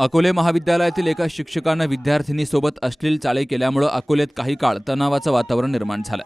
अकोले महाविद्यालयातील एका शिक्षकानं विद्यार्थिनीसोबत अश्लील चाळे केल्यामुळं अकोलेत काही काळ तणावाचं वातावरण निर्माण झालं.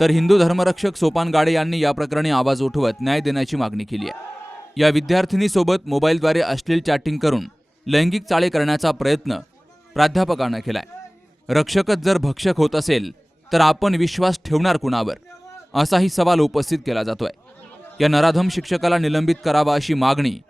तर हिंदू धर्मरक्षक सोपान गाडे यांनी या प्रकरणी आवाज उठवत न्याय देण्याची मागणी केली आहे. या विद्यार्थिनीसोबत मोबाईलद्वारे अश्लील चॅटिंग करून लैंगिक चाळे करण्याचा प्रयत्न प्राध्यापकानं केलाय. रक्षकच जर भक्षक होत असेल तर आपण विश्वास ठेवणार कुणावर? असाही सवाल उपस्थित केला जातोय. या नराधम शिक्षकाला निलंबित करावा अशी मागणी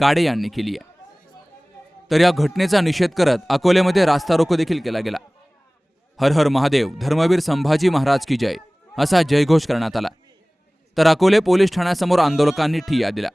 गाडे यांनी केली आहे. तर या घटनेचा निषेध करत अकोल्यामध्ये रास्ता रोको देखील केला गेला. हर हर महादेव धर्मवीर संभाजी महाराज की जय असा जयघोष करण्यात आला. तर अकोले पोलीस ठाण्यासमोर आंदोलकांनी ठिया दिला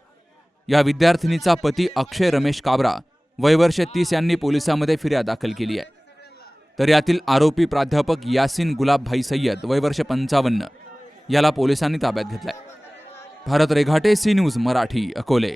या विद्यार्थिनीचा पती अक्षय रमेश काबरा वयवर्ष तीस यांनी पोलिसांमध्ये फिर्याद दाखल केली आहे. तर यातील आरोपी प्राध्यापक यासिन गुलाबभाई सय्यद वयवर्ष पंचावन्न याला पोलिसांनी ताब्यात घेतलाय. Bharat Reghate C news Marathi Akole.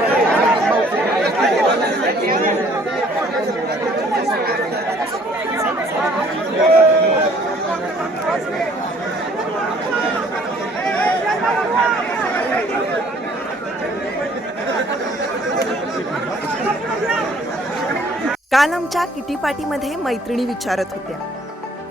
काल आमच्या किटीपाटीमध्ये मैत्रिणी विचारत होत्या.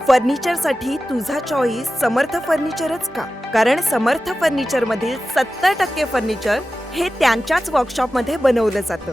फर्निचरसाठी तुझा चॉईस समर्थ फर्निचरच का? कारण समर्थ फर्निचरमधील सत्तर टक्के फर्निचर हे त्यांच्याच वर्कशॉपमध्ये बनवलं जातं.